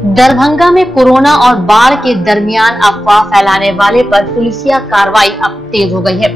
दरभंगा में कोरोना और बाढ़ के दरमियान अफवाह फैलाने वाले पर पुलिसिया कार्रवाई अब तेज हो गई है।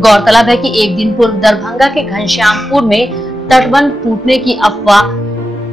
गौरतलब है कि एक दिन पूर्व दरभंगा के घनश्यामपुर में तटबंध टूटने की अफवाह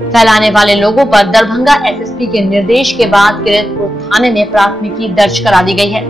फैलाने वाले लोगों पर दरभंगा एसएसपी के निर्देश के बाद किरतपुर थाने में प्राथमिकी दर्ज करा दी गई है।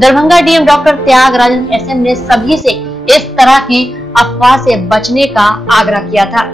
दरभंगा डीएम डॉक्टर त्याग त्यागराजन एसएम ने सभी से इस तरह की अफवाह से बचने का आग्रह किया था।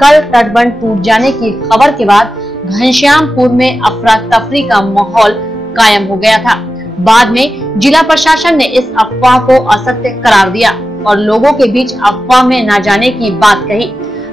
कल तटबंध टूट जाने की खबर के बाद घनश्यामपुर में अफरा तफरी का माहौल कायम हो गया था। बाद में जिला प्रशासन ने इस अफवाह को असत्य करार दिया और लोगों के बीच अफवाह में न जाने की बात कही।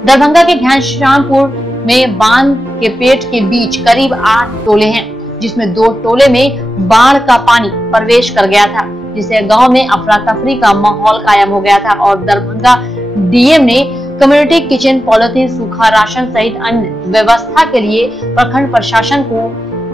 दरभंगा के घनश्यामपुर में बाँध के पेट के बीच करीब आठ टोले हैं, जिसमें दो टोले में बाढ़ का पानी प्रवेश कर गया था, जिससे गाँव में अफरा तफरी का माहौल कायम हो गया था और दरभंगा डीएम ने कम्युनिटी किचन, पॉलिथीन, सूखा राशन सहित अन्य व्यवस्था के लिए प्रखंड प्रशासन को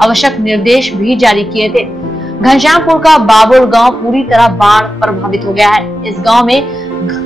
आवश्यक निर्देश भी जारी किए थे। घनश्यामपुर का बाबुल गाँव पूरी तरह बाढ़ प्रभावित हो गया है। इस गाँव में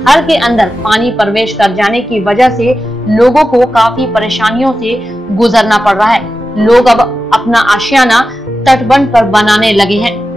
घर के अंदर पानी प्रवेश कर जाने की वजह से लोगों को काफ़ी परेशानियों से गुजरना पड़ रहा है। लोग अब अपना आशियाना तटबंध पर बनाने लगे हैं।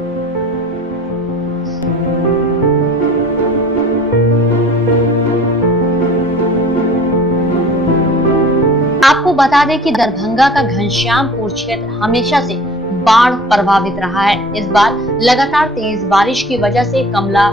आपको बता दें कि दरभंगा का घनश्यामपुर क्षेत्र हमेशा से बाढ़ प्रभावित रहा है। इस बार लगातार तेज बारिश की वजह से कमला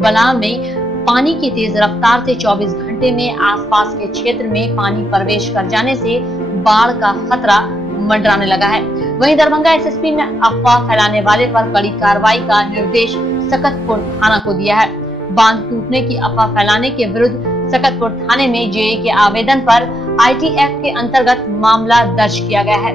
बलान में पानी की तेज रफ्तार से 24 घंटे में आसपास के क्षेत्र में पानी प्रवेश कर जाने से बाढ़ का खतरा मंडराने लगा है। वहीं दरभंगा एसएसपी ने अफवाह फैलाने वाले पर कड़ी कार्रवाई का निर्देश सकतपुर थाना को दिया है। बाँध टूटने की अफवाह फैलाने के विरुद्ध सकतपुर थाने में जेए के आवेदन पर आईटी एक्ट के अंतर्गत मामला दर्ज किया गया है।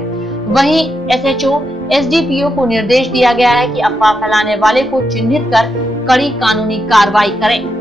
वहीं एसएचओ एसडीपीओ को निर्देश दिया गया है कि अफवाह फैलाने वाले को चिन्हित कर कड़ी कानूनी कार्रवाई करें।